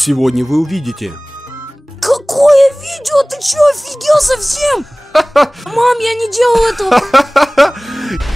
сегодня вы увидите. Какое видео? Ты чё, офигел совсем? Мам, я не делал этого.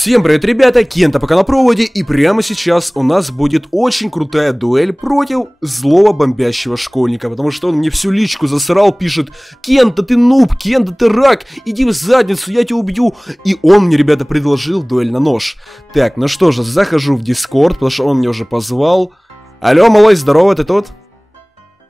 Всем привет, ребята, Кента пока на проводе, и прямо сейчас у нас будет очень крутая дуэль против злого бомбящего школьника, потому что он мне всю личку засрал, пишет, Кента, ты нуб, Кента, ты рак, иди в задницу, я тебя убью, и он мне, ребята, предложил дуэль на нож. Так, ну что же, захожу в Дискорд, потому что он меня уже позвал. Алло, малой, здорово, ты тут?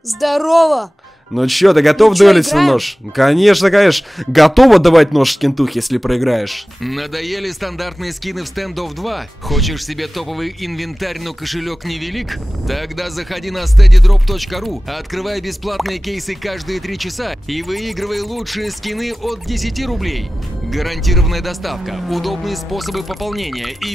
Здорово. Ну чё, ты готов Ну чё, дуэлить на нож? Конечно, конечно. Готов отдавать нож кентухе, если проиграешь? Надоели стандартные скины в Standoff 2? Хочешь себе топовый инвентарь, но кошелек невелик? Тогда заходи на steadydrop.ru, открывай бесплатные кейсы каждые 3 часа и выигрывай лучшие скины от 10 рублей. Гарантированная доставка, удобные способы пополнения и,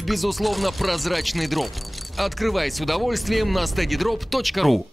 безусловно, прозрачный дроп. Открывай с удовольствием на steadydrop.ru.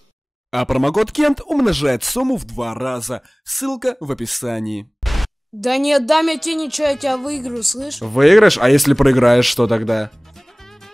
А промокод Кент умножает сумму в два раза. Ссылка в описании. Да не отдам я тебе ничего, я тебя выиграю, слышь? Выиграешь, а если проиграешь, что тогда?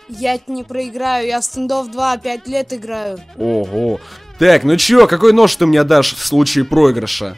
Я не проиграю, я в стендов 2 5 лет играю. Ого. Так, ну чё, какой нож ты мне дашь в случае проигрыша?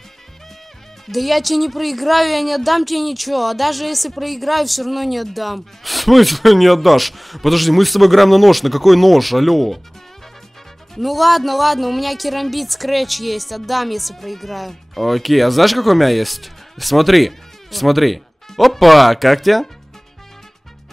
Да я тебе не проиграю, я не отдам тебе ничего, а даже если проиграю, все равно не отдам. В смысле не отдашь? Подожди, мы с тобой играем на нож. На какой нож? Алло. Ну ладно, ладно, у меня керамбит скретч есть, отдам, если проиграю. Окей, а знаешь, какой у меня есть? Смотри, смотри. Опа, как тебе?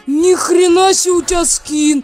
Ни хрена себе у тебя скин!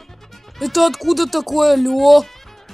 Это откуда такое, алло?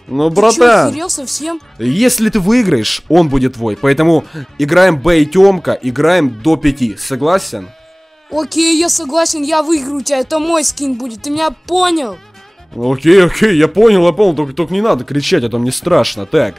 Ну, Ты братан, совсем? если ты выиграешь, он будет твой. Поэтому играем Б и Тёмка, играем до пяти. Согласен? Окей, я согласен, я выиграю тебя, это мой скин будет, ты меня понял? Окей, окей, я понял, я понял, только, только не надо кричать, а то мне страшно. Так,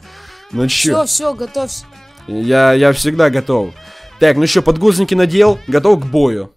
ну Все, чё, все, готовься. я, я всегда готов. Так, ну что, подгузники надел, готов к бою.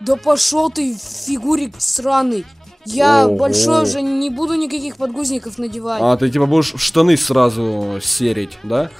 Да пошел ты, фигурик сраный. Я Ого. большой уже не буду никаких подгузников надевать. А, ты типа будешь в штаны сразу серить, да?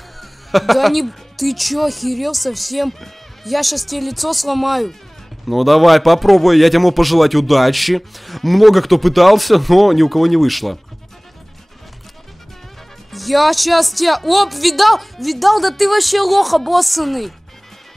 Да не... Ты чё, охерел совсем? Я сейчас тебе лицо сломаю. Ну давай, попробуй, я тебе могу пожелать удачи. Много кто пытался, но ни у кого не вышло. Я сейчас тебя... Оп, видал? Видал? Да ты вообще лох обоссанный.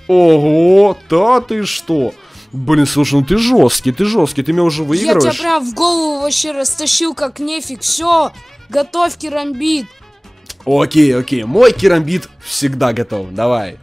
Ого, да ты что? Блин, слушай, ну ты жесткий, ты жесткий, ты меня уже Я выигрываешь. тебя прям в голову вообще растащил как нефиг. Все, готовь керамбит. Окей, окей, мой керамбит всегда готов, давай.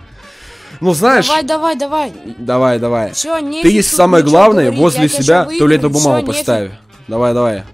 Ну знаешь, Давай, давай, давай. давай, давай. Все, нефиг Ты есть самое главное, говорить, возле себя туалетную бумагу нефиг. поставь. Давай, давай.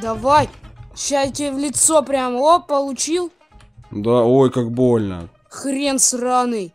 Давай. Сейчас я тебе в лицо прям, оп, получил. Да, ой, как больно. Хрен сраный.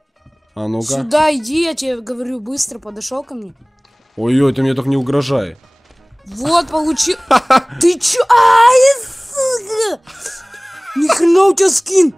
А ну-ка. Сюда иди, я тебе говорю, быстро подошел ко мне. Ой-ой, ты мне только не угрожай. Вот, получил. Ты чё? Ай, сука! Ни хрена у тебя скин!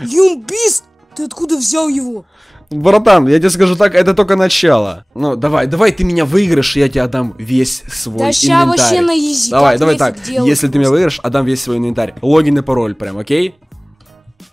Юмбист! Ты откуда взял его? Братан, я тебе скажу так, это только начало. Ну, давай, давай ты меня выиграешь, и я тебе отдам весь свой Да инвентарь. вообще на изи. Давай, давай так. делать Если ты меня просто. выиграешь, отдам весь свой инвентарь. Логин и пароль прям, окей?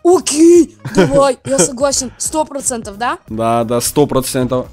Окей, давай, я согласен. Сто процентов, да? Да, да, сто процентов.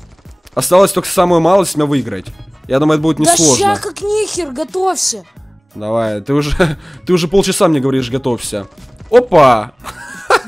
Осталось только самую малость меня выиграть. Я думаю, это будет Да несложно. ща как нихер, готовься. Давай, ты уже, ты уже полчаса мне говоришь, готовься. Опа!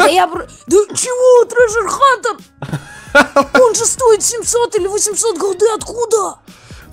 Да я... бр- Да чего, Treasure Hunter? Он же стоит 700 или 800 голды, откуда?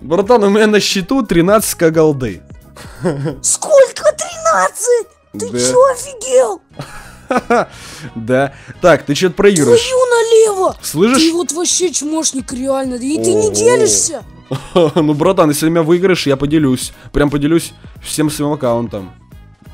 Братан, у меня на счету 13 голды. Сколько? 13? Ты Да. чё, офигел? Да. Так, ты что-то проигрываешь. Твою налево! Слышишь? Ты вот вообще чмошник реально, и ты не делишься. Ну, братан, если меня выиграешь, я поделюсь. Прям поделюсь всем своим аккаунтом.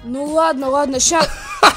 Ну ладно, ладно, ща...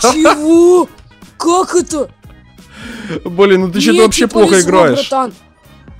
Чего? Как это? Блин, ну ты что-то вообще тебе плохо повезло, играешь. братан.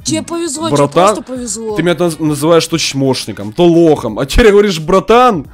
Тебе повезло, тебе Братан? просто повезло. Ты меня наз- называешь то чмошником, то лохом, а теперь говоришь братан.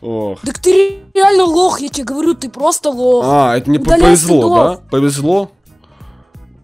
Ох. Так ты реально лох, я тебе говорю, ты просто лох. А, это мне Удаляй повезло, следов. да? Повезло?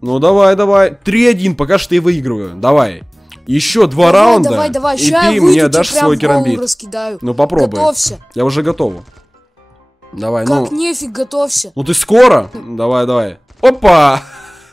Ну давай, давай. 3-1, пока что я выигрываю. Давай. Еще два давай, раунда. Давай, давай, и ща ты мне тебе дашь свой керамбит. Ну попробуй. Готовься. Я уже готов. Давай, Как ну. нефиг, готовься. Ну ты скоро? Давай, давай. Опа!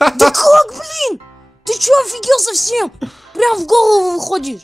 Да как, блин? Ты чё, офигел совсем? Прям в голову выходишь.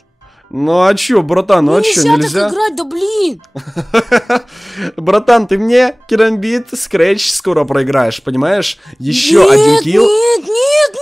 Ну а чё, братан, ну а чё, нельзя, нельзя? так играть, да блин. Братан, ты мне керамбит, скретч скоро проиграешь, понимаешь? Еще нет, один килл. Нет, нет,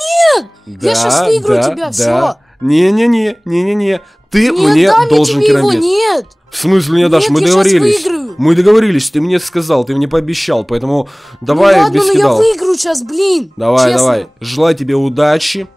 нет. Да, Я щас выиграю да, тебя, да. всё. Не-не-не, не-не-не. Ты Не мне должен тебе его, керамбит. нет. В смысле не дашь? Мы договорились. Мы договорились, ты мне сказал, ты мне пообещал, поэтому давай ну ладно, без ну я выиграю сейчас, блин. Давай, честно. давай. Желаю тебе удачи.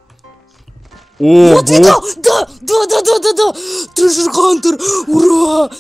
Вот Ого! это! Да, да, да, да, да, да! Treasure Хантер! Ура!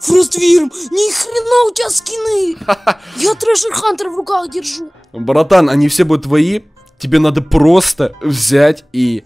Фроствирм! Ни хрена у тебя скины! Я Treasure Хантер в руках держу! Братан, они все будут твои. Тебе надо просто взять и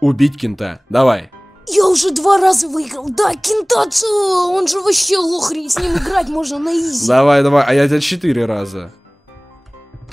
убить кента. Давай. Я уже два раза выиграл! Да, Кентаца! Он же вообще лохри, с ним играть можно на изи! Давай, давай. А я тебя четыре раза.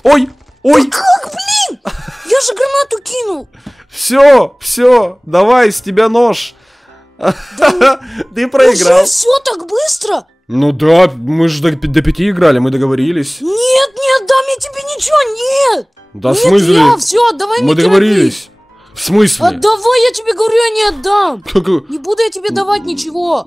Ой! Ой! Как, блин? Я же гранату кинул! Все, все, давай, с тебя нож. Ты проиграл. Уже все так быстро? Ну да, мы же до, до пяти играли, мы договорились. Нет, не отдам я тебе ничего, нет! Да нет, смысле? я, все, отдавай Мы договорились. В смысле? Отдавай, я тебе говорю, я не отдам! Как- Не буду я тебе давать ничего!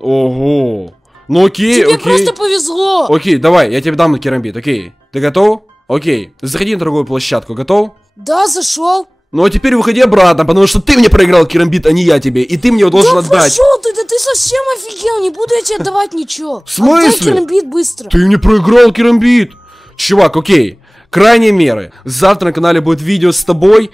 Ого. Ну окей, Тебе окей. просто повезло! Окей, давай, я тебе дам керамбит, окей. Ты готов? Окей. Заходи на другую площадку, готов? Да, зашел. Ну а теперь выходи обратно, потому что ты мне проиграл керамбит, а не я тебе. И ты мне его должен да отдать. пошел ты, да ты совсем офигел, не буду я тебе давать ничего. В смысле? Отдай керамбит быстро. Ты мне проиграл керамбит. Чувак, окей. Крайние меры. Завтра на канале будет видео с тобой,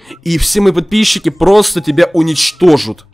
и все мои подписчики просто тебя уничтожат.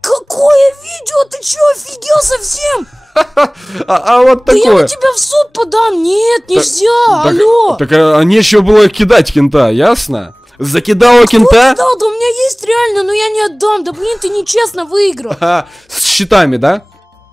Какое видео? Ты че, офигел совсем? А, а вот Да я такое. на тебя в суд подам. Нет, нельзя. Так, Алло. так а, нечего было кидать кента, ясно? Закидала кента? Да, да у меня есть реально, но я не отдам. Да блин, ты нечестно выиграл. А, с щитами, да?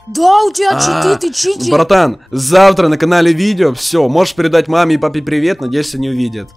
Да, у тебя А, читы, ты читер. Братан, завтра на канале видео, все, можешь передать маме и папе привет, надеюсь, они увидят.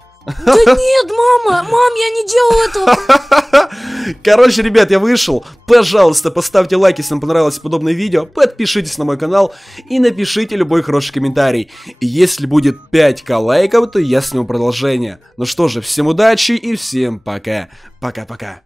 Да нет, мама, мам, я не делал этого. Короче, ребят, я вышел. Пожалуйста, поставьте лайк, если вам понравилось подобное видео. Подпишитесь на мой канал и напишите любой хороший комментарий. Если будет 5к лайков, то я сниму продолжение. Ну что же, всем удачи и всем пока. Пока-пока.